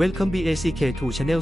Welcome BACK2 Channel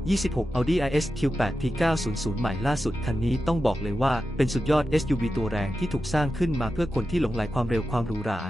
2026 Audi IS Q8 P900 ใหม่ล่าสุดคันนี้ต้องบอกเลยว่าเป็นสุดยอด SUV ตัวแรงที่ถูกสร้างขึ้นมาเพื่อคนที่หลงใหลความเร็วความหรูหรา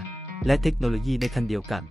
และเทคโนโลยีในคันเดียวกัน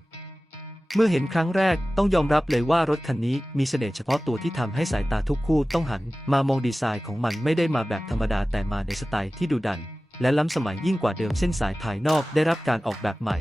เมื่อเห็นครั้งแรกต้องยอมรับเลยว่ารถคันนี้มีเสน่ห์เฉพาะตัวที่ทำให้สายตาทุกคู่ต้องหัน มามองดีไซน์ของมันไม่ได้มาแบบธรรมดาแต่มาในสไตล์ที่ดุดัน และล้ำสมัยยิ่งกว่าเดิมเส้นสายภายนอกได้รับการออกแบบใหม่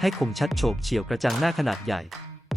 ให้คมชัดโฉบเฉี่ยวกระจังหน้าขนาดใหญ่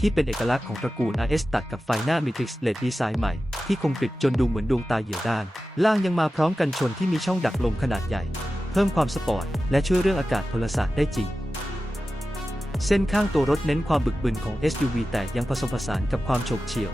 ที่เป็นเอกลักษณ์ของตระกูล RS ตัดกับไฟหน้า Matrix LED ดีไซน์ใหม่ ที่คมกริบจนดูเหมือนดวงตาเหยี่ยวด้าน ล่างยังมาพร้อมกันชนที่มีช่องดักลมขนาดใหญ่ เพิ่มความสปอร์ต และช่วยเรื่องอากาศพลศาสตร์ได้จริง เส้นข้างตัวรถเน้นความบึกบึนของ SUV แต่ยังผสมผสานกับความโฉบเฉี่ยว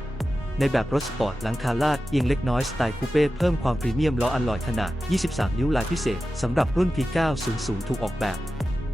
ในแบบรถสปอร์ตหลังคาลาดเอียงเล็กน้อยสไตล์คูเป้เพิ่มความพรีเมียมล้ออัลลอยขนาด 23 นิ้วลายพิเศษสำหรับรุ่น P900 ถูกออกแบบ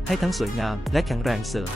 ให้ทั้งสวยงามและแข็งแรงเสริม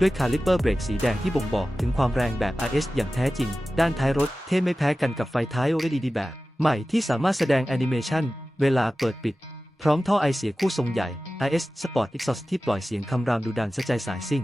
ด้วยคาลิปเปอร์เบรกสีแดงที่บ่งบอกถึงความแรงแบบ RS อย่างแท้จริง ด้านท้ายรถเท่ไม่แพ้กันกับไฟท้าย OLED แบบ ใหม่ที่สามารถแสดงแอนิเมชันเวลาเปิดปิด พร้อมท่อไอเสียคู่ทรงใหญ่ RS Sport Exhaust ที่ปล่อยเสียงคำรามดุดันสะใจสายซิ่ง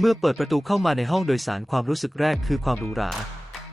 เมื่อเปิดประตูเข้ามาในห้องโดยสารความรู้สึกแรกคือความหรูหรา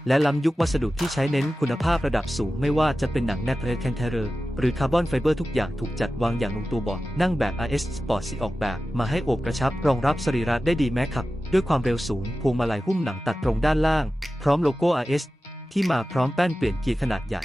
และล้ำยุควัสดุที่ใช้เน้นคุณภาพระดับสูงไม่ว่าจะเป็นหนังแนบเรแคนเทอร์ หรือคาร์บอนไฟเบอร์ทุกอย่างถูกจัดวางอย่างลงตัวบาะนั่งแบบ RS Sport สีออกแบบ มาให้โอบกระชับรองรับสรีระได้ดีแม้ขับ ด้วยความเร็วสูงพวงมาลัยหุ้มหนังตัดตรงด้านล่าง พร้อมโลโก้ RS ที่มาพร้อมแป้นเปลี่ยนเกียร์ขนาดใหญ่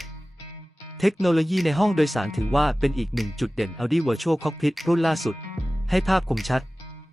เทคโนโลยีในห้องโดยสารถือว่าเป็นอีกหนึ่งจุดเด่น Audi Virtual Cockpit รุ่นล่าสุด ให้ภาพคมชัด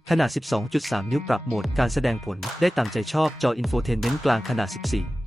ขนาด 12.3 นิ้วปรับโหมดการแสดงผลได้ตามใจชอบจออินโฟเทนเมนต์กลางขนาด 14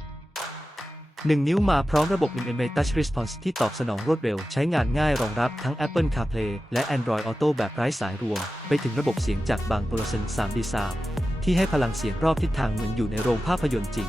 1 นิ้วมาพร้อมระบบ MMA Touch Response ที่ตอบสนองรวดเร็ว ใช้งานง่ายรองรับทั้ง Apple CarPlay และ Android Auto แบบไร้สายรวม ไปถึงระบบเสียงจากบางโปรเซน 3D Sound ที่ให้พลังเสียงรอบทิศทางเหมือนอยู่ในโรงภาพยนตร์จริง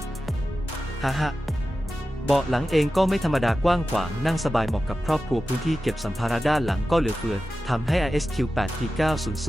ฮ่าฮ่าเบาะหลังเองก็ไม่ธรรมดากว้างขวางนั่งสบายเหมาะกับครอบครัวพื้นที่เก็บสัมภาระด้านหลังก็เหลือเฟือทำให้ ISQ8 P900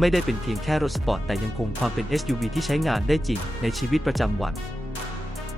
ไม่ได้เป็นเพียงแค่รถสปอร์ตแต่ยังคงความเป็น SUV ที่ใช้งานได้จริงในชีวิตประจำวัน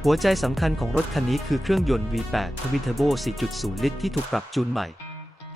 หัวใจสำคัญของรถคันนี้คือเครื่องยนต์ V8 Twin Turbo 4.0 ลิตรที่ถูกปรับจูนใหม่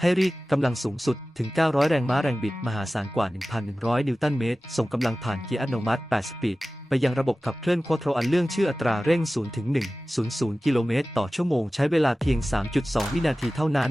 ให้รีดกำลังสูงสุดถึง 900 แรงม้าแรงบิดมหาศาลกว่า 1,100 นิวตันเมตร ส่งกำลังผ่านเกียร์อัตโนมัติ 8 สปีด ไปยังระบบขับเคลื่อนโคโทรอันเรื่องชื่ออัตราเร่ง 0 ถึง 1 00 กิโลเมตรต่อชั่วโมงใช้เวลาเพียง 3.2 วินาทีเท่านั้น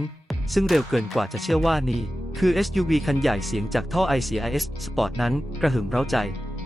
ซึ่งเร็วเกินกว่าจะเชื่อว่านี่คือ SUV คันใหญ่เสียงจากท่อไอเสีย IS Sport นั้นกระหึ่มเร้าใจ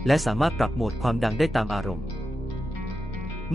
และสามารถปรับโหมดความดังได้ตามอารมณ์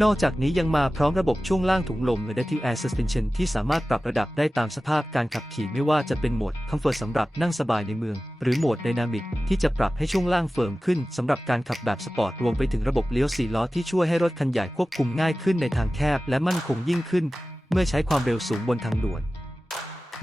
นอกจากนี้ยังมาพร้อมระบบช่วงล่างถุงลม Adaptive Air Suspension ที่สามารถปรับระดับได้ตามสภาพการขับขี่ไม่ว่าจะเป็นโหมด Comfort สำหรับนั่งสบายในเมือง หรือโหมด Dynamic ที่จะปรับให้ช่วงล่างเฟิร์มขึ้นสำหรับการขับแบบสปอร์ตรวมไปถึงระบบเลี้ยวสี่ล้อที่ช่วยให้รถคันใหญ่ควบคุมง่ายขึ้นในทางแคบและมั่นคงยิ่งขึ้น เมื่อใช้ความเร็วสูงบนทางด่วน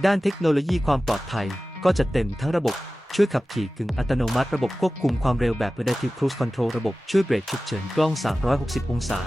ด้านเทคโนโลยีความปลอดภัย ก็จะเต็มทั้งระบบช่วยขับขี่กึ่งอัตโนมัติระบบควบคุมความเร็วแบบ Adaptive Cruise Control ระบบช่วยเบรกฉุกเฉินกล้อง 360 องศา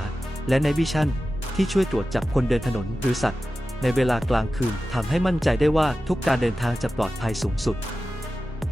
และในวิชั่นที่ช่วยตรวจจับคนเดินถนนหรือสัตว์ ในเวลากลางคืนทำให้มั่นใจได้ว่าทุกการเดินทางจะปลอดภัยสูงสุด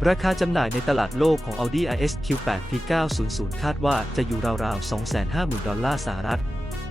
ราคาจำหน่ายในตลาดโลกของ Audi IS Q8 P900 คาดว่าจะอยู่ราวๆ 250,000 ดอลลาร์สหรัฐ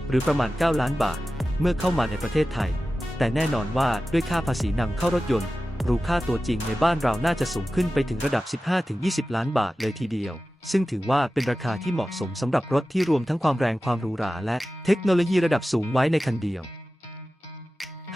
หรือประมาณ 9 ล้านบาท เมื่อเข้ามาในประเทศไทย แต่แน่นอนว่าด้วยค่าภาษีนำเข้ารถยนต์ รูค่าตัวจริงในบ้านเราน่าจะสูงขึ้นไปถึงระดับ 15-20 ล้านบาทเลยทีเดียว ซึ่งถือว่าเป็นราคาที่เหมาะสมสำหรับรถที่รวมทั้งความแรงความหรูหราและเทคโนโลยีระดับสูงไว้ในคันเดียว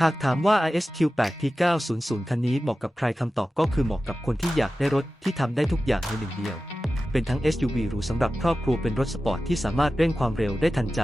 หากถามว่า ISQ8 P900 คันนี้เหมาะกับใครคำตอบก็คือเหมาะกับคนที่อยากได้รถที่ทำได้ทุกอย่างในหนึ่งเดียว เป็นทั้ง SUV หรูสำหรับครอบครัวเป็นรถสปอร์ตที่สามารถเร่งความเร็วได้ทันใจ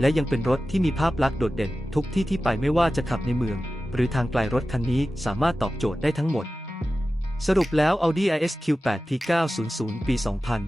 และยังเป็นรถที่มีภาพลักษณ์โดดเด่น ทุกที่ที่ไปไม่ว่าจะขับในเมือง หรือทางไกลรถคันนี้สามารถตอบโจทย์ได้ทั้งหมด สรุปแล้ว Audi ISQ8 P900 ปี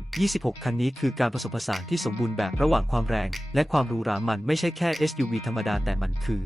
2026 คันนี้คือการผสมผสานที่สมบูรณ์แบบระหว่างความแรง และความรูหรามันไม่ใช่แค่ SUV ธรรมดาแต่มันคือ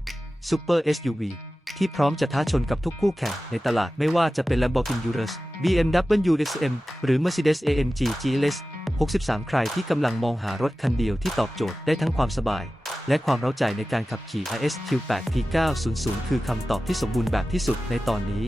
Super SUV ที่พร้อมจะท้าชนกับทุกคู่แข่งในตลาดไม่ว่าจะเป็น Lamborghini Urus BMW SM หรือ Mercedes AMG GLS 63 ใครที่กำลังมองหารถคันเดียวที่ตอบโจทย์ได้ทั้งความสบาย และความเร้าใจในการขับขี่ ISQ8 P900 คือคำตอบที่สมบูรณ์แบบที่สุดในตอนนี้